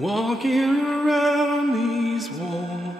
walking around these walls.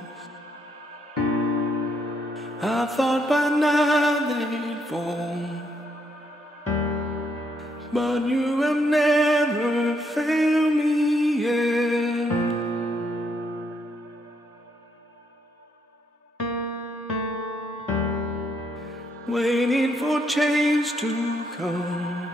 I thought by now they'd fall, but you have never failed me yet. Waiting for change to come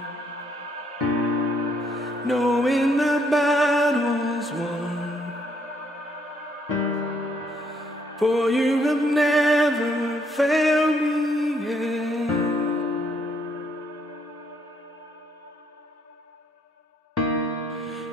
knowing the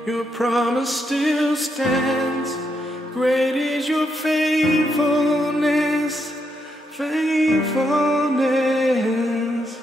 Your promise still stands. Great is your faithfulness, faithfulness.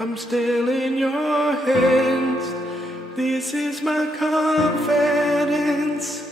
I'm still in your hands. This is my confidence.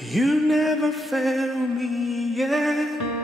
You never fail me yet.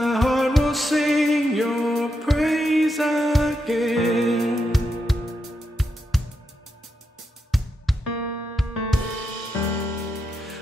My heart will sing your praise again.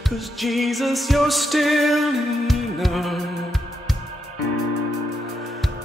Cause Jesus, you're still enough.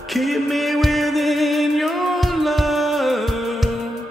Keep me within your love.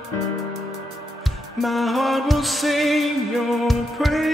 My heart will sing your praise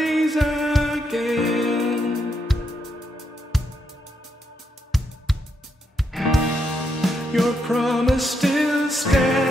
Your promise still stands.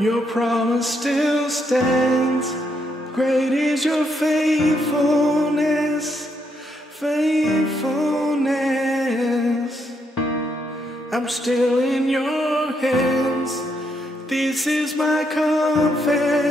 Your promise still stands. Great is your faithfulness, faithfulness. I'm still in your hands. This is my confidence.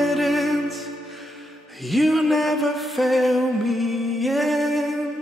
You never fail me yet.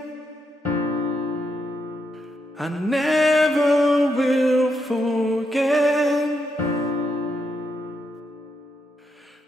I never will forget.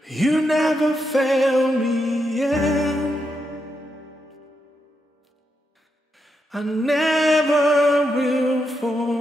You never fail me yet. I never will forget.